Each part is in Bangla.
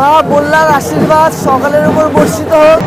মা বললার আশীর্বাদ সকালের উপর বর্ষিত হোক।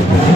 জয়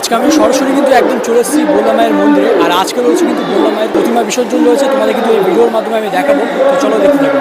আজকে আমি সরাসরি কিন্তু একদম চলে এসেছি বোলা মায়ের মন্দিরে। আর আজকে রয়েছে কিন্তু বললা মায়ের প্রতিমা বিসর্জন রয়েছে। তোমাদের কিন্তু এই ভিডিওর মাধ্যমে আমি দেখাবো। তো চলো দেখতে থাকো।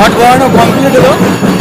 ঘট গড়ানো কমপ্লিট হলো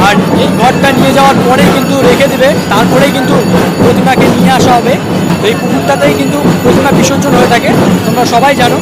আর এই ঘটটা নিয়ে যাওয়ার পরে কিন্তু রেখে দেবে। তারপরেই কিন্তু প্রতিমাকে নিয়ে আসা হবে। তো এই পুকুরটাতেই কিন্তু প্রতিমা বিসর্জন হয়ে থাকে। তোমরা সবাই জানো।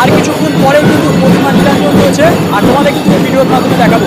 আর কিছুক্ষণ পরেই কিন্তু প্রতিমা নিরঞ্জন রয়েছে আর তোমাদের কিন্তু ভিডিওর মাধ্যমে দেখাবো।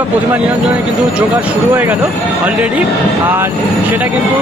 দেখতে প্রতিমা নিরঞ্জনের কিন্তু জোগাড় শুরু হয়ে গেল অলরেডি আর সেটা কিন্তু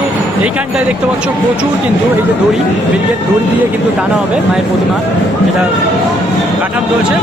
এইখানটায় দেখতে পাচ্ছ প্রচুর কিন্তু এই যে দড়ি বেরিয়ের দড়ি দিয়ে কিন্তু টানা হবে মায়ের প্রতিমা, যেটা কাঠাম রয়েছে।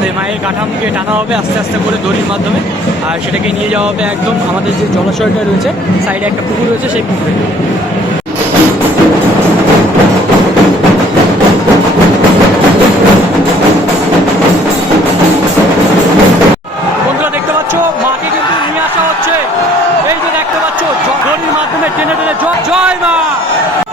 সেই মায়ের কাঠামকে টানা হবে আস্তে আস্তে করে দড়ির মাধ্যমে। আর সেটাকে নিয়ে যাওয়া হবে একদম আমাদের যে জলাশয়টা রয়েছে, সাইডে একটা পুকুর রয়েছে, সেই পুকুরে।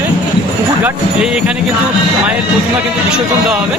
যে পুকুর পাশে পুকুর ঘাট এই এখানে কিন্তু মায়ের প্রতিমা কিন্তু বিসর্জন দেওয়া হবে।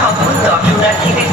সকল দর্শনার্থীদের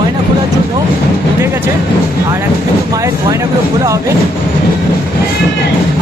গয়না খোলার জন্য উঠে গেছে। আর এখন কিন্তু মায়ের গয়নাগুলো খোলা হবে।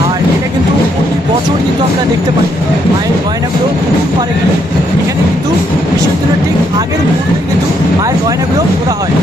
আর এটা কিন্তু প্রতি বছর কিন্তু আমরা দেখতে পাই। মায়ের গয়নাগুলো পুকুর পারে এখানে কিন্তু বিসর্জনের ঠিক আগের মুহূর্তে কিন্তু মায়ের গয়নাগুলো খোলা হয়।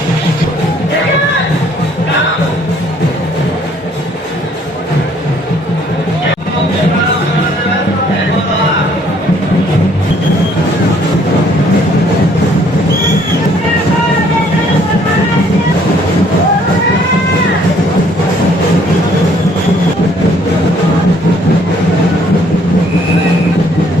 এই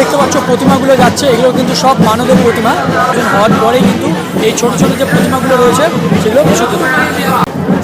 দেখতে পাচ্ছ, প্রতিমাগুলো যাচ্ছে, এগুলো কিন্তু সব মানবের প্রতিমা। হওয়ার পরেই কিন্তু এই ছোট ছোট যে প্রতিমাগুলো রয়েছে, সেগুলো বিসর্জন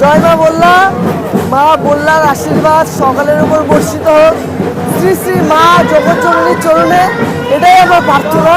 জয় মা বললা, মা বললার আশীর্বাদ সকালের উপর বর্ষিত হোক। শ্রী শ্রী মা জগৎজননীর চরণে, এটাই আমার প্রার্থনা।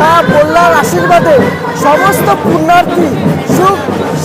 মা বললার আশীর্বাদে সমস্ত পুণ্যার্থী সুখ,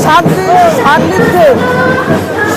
শান্তি, সান্নিধ্যে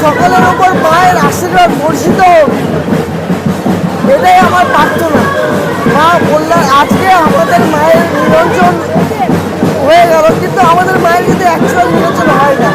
সকলের উপর মায়ের আশীর্বাদ বর্ষিত হোক। এটাই আমার প্রার্থনা। মা বললার আজকে আমাদের মায়ের নিরঞ্জন হয়ে গেল, কিন্তু আমাদের মায়ের কিন্তু অ্যাকচুয়াল নিরঞ্জন হয় না।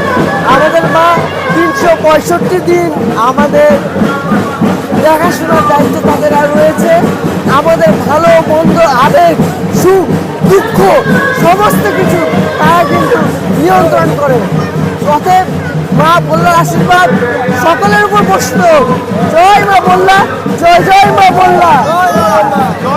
আমাদের মা তিনশো পঁয়ষট্টি দিন আমাদের দেখাশোনার দায়িত্ব তাদের আর রয়েছে। আমাদের ভালো, মন্দ, আবেগ, সুখ, দুঃখ, সমস্ত কিছু তারা কিন্তু নিয়ন্ত্রণ করে। অতএব মা বললার আশীর্বাদ। সকলের উপর বসত। জয় মা বললা জয় জয় মা বললা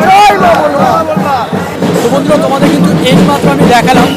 জয় মা বললা তোমাদের কিন্তু এই মাত্র আমি দেখালাম।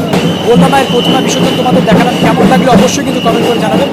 বললাম মায়ের প্রতিমা বিসর্জন তোমাদের দেখালাম। কেমন লাগল অবশ্যই কিন্তু কমেন্ট করে জানাবেন